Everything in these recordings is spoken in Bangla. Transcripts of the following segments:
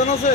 দোকান আছে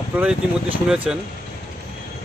আপনারা ইতিমধ্যে শুনেছেন,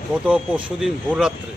গত পরশুদিন ভোর রাত্রে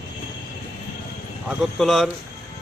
আগরতলার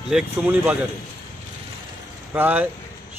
লেক চুমনি বাজারে প্রায়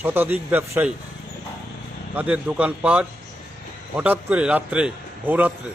শতাধিক ব্যবসায়ী তাদের দোকানপাট হঠাৎ করে রাত্রে ভোররাত্রে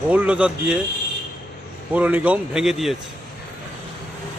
বোলডোজার দিয়ে পৌর নিগম ভেঙে দিয়েছে।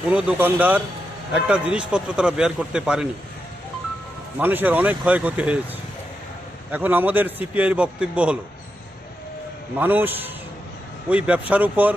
কোনো দোকানদার একটা জিনিসপত্র তারা বের করতে পারেনি। মানুষের অনেক ক্ষয়ক্ষতি হয়েছে। এখন আমাদের সিপিআইয়ের বক্তব্য হলো, মানুষ ওই ব্যবসার উপর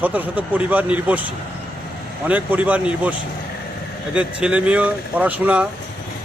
শত শত পরিবার নির্ভরশীল, অনেক পরিবার নির্ভরশীল। এদের ছেলে মেয়ে পড়াশোনা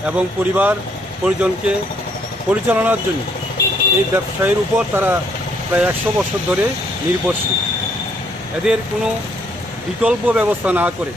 এবং পরিবার পরিজনকে পরিচালনার জন্য এই ব্যবসায়ের উপর তারা প্রায় একশো বছর ধরে নির্ভরশীল। এদের কোনো বিকল্প ব্যবস্থা না করে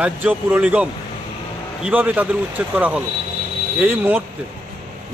রাজ্য পুর নিগম কীভাবে তাদের উচ্ছেদ করা হলো, এই মুহূর্তে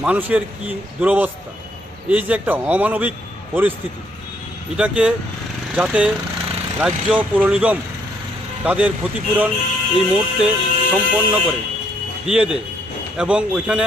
মানুষের কি দুরবস্থা, এই যে একটা অমানবিক পরিস্থিতি, এটাকে যাতে রাজ্য পুর নিগম তাদের ক্ষতিপূরণ এই মুহূর্তে সম্পন্ন করে, দিয়ে দেয় এবং ওইখানে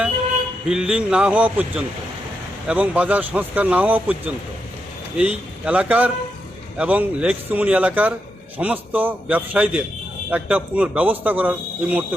বিল্ডিং না হওয়া পর্যন্ত এবং বাজার সংস্কার না হওয়া পর্যন্ত এই এলাকার এবং লেক সুমনি এলাকার সমস্ত ব্যবসায়ীদের একটা পুনর্ব্যবস্থা করার এই মুহূর্তে